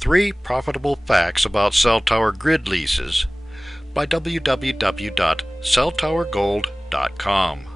Three Profitable Facts About Cell Tower Grid Leases by www.celltowergold.com.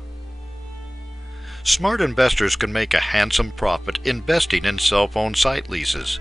Smart investors can make a handsome profit investing in cell phone site leases.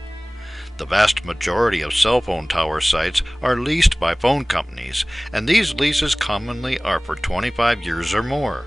The vast majority of cell phone tower sites are leased by phone companies, and these leases commonly are for 25 years or more.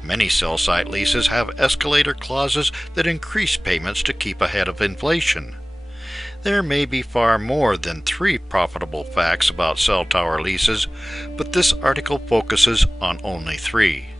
Many cell site leases have escalator clauses that increase payments to keep ahead of inflation. There may be far more than three profitable facts about cell tower leases, but this article focuses on only three.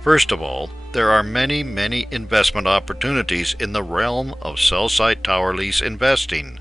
First of all, there are many, many investment opportunities in the realm of cell site tower lease investing.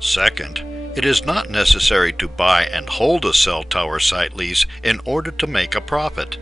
Second, it is not necessary to buy and hold a cell tower site lease in order to make a profit.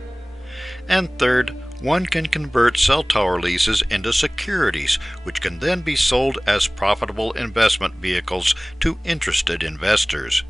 And third, one can convert cell tower leases into securities, which can then be sold as profitable investment vehicles to interested investors.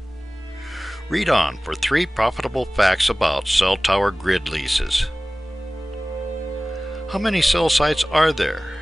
Read on for three profitable facts about cell tower grid leases. How many cell sites are there?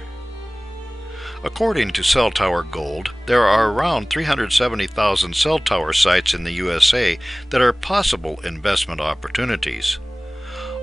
According to Cell Tower Gold, there are around 370,000 cell tower sites in the USA that are possible investment opportunities.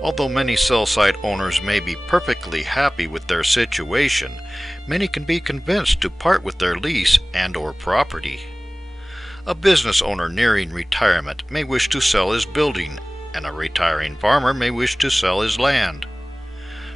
Although many cell site owners may be perfectly happy with their situation, many can be convinced to part with their lease and or property. A business owner nearing retirement may wish to sell his building, and a retiring farmer may wish to sell his land.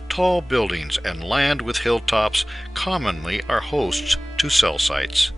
Tall buildings and land with hilltops commonly are hosts to cell sites.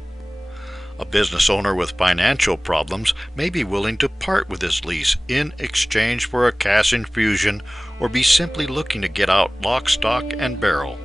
A business owner with financial problems may be willing to part with his lease in exchange for a cash infusion or be simply looking to get out lock, stock, and barrel.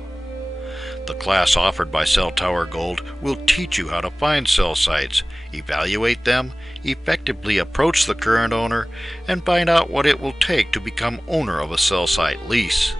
The class offered by Cell Tower Gold will teach you how to find cell sites, evaluate them, effectively approach the current owner, and find out what it will take to become owner of a cell site lease.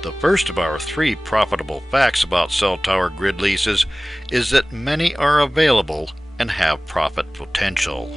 The first of our three profitable facts about cell tower grid leases is that many are available and have profit potential.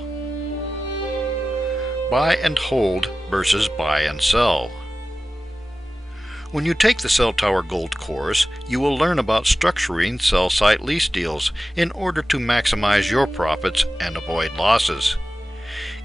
Buy and hold versus buy and sell. When you take the Cell Tower Gold course, you will learn about structuring cell site lease deals in order to maximize your profits and avoid losses.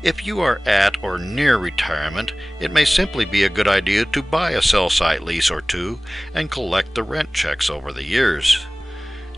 If you are at or near retirement, it may simply be a good idea to buy a cell site lease or two and collect the rent checks over the years.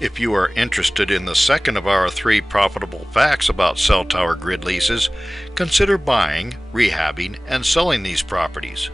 If you are interested in the second of our three profitable facts about cell tower grid leases, consider buying, rehabbing, and selling these properties.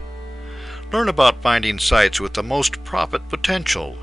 Learn about finding sites with the most profit potential.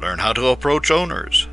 Learn how to approach owners.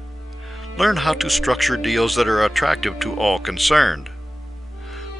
Learn how to structure deals that are attractive to all concerned.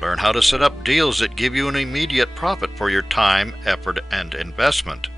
Learn how to set up deals that give you an immediate profit for your time, effort, and investment.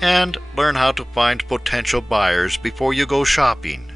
And learn how to find potential buyers before you go shopping.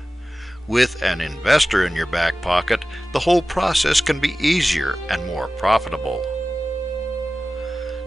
With an investor in your back pocket, the whole process can be easier and more profitable.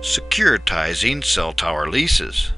Securitizing cell tower leases.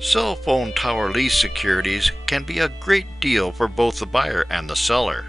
Cell phone tower lease securities can be a great deal for both the buyer and the seller.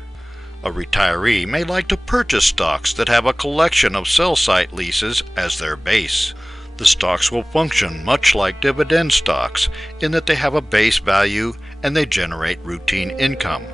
A retiree may like to purchase stocks that have a collection of cell site leases as their base. The stocks will function much like dividend stocks in that they have a base value and they generate routine income.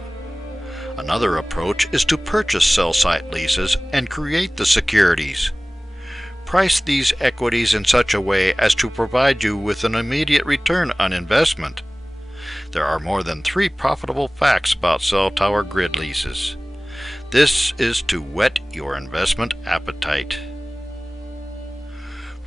Another approach is to purchase cell site leases and create the securities. Price these equities in such a way as to provide you with an immediate return on investment. There are more than three profitable facts about cell tower grid leases. This is to whet your investment appetite.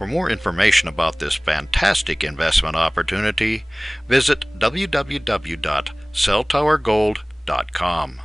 For more information about this fantastic investment opportunity, visit www.celltowergold.com.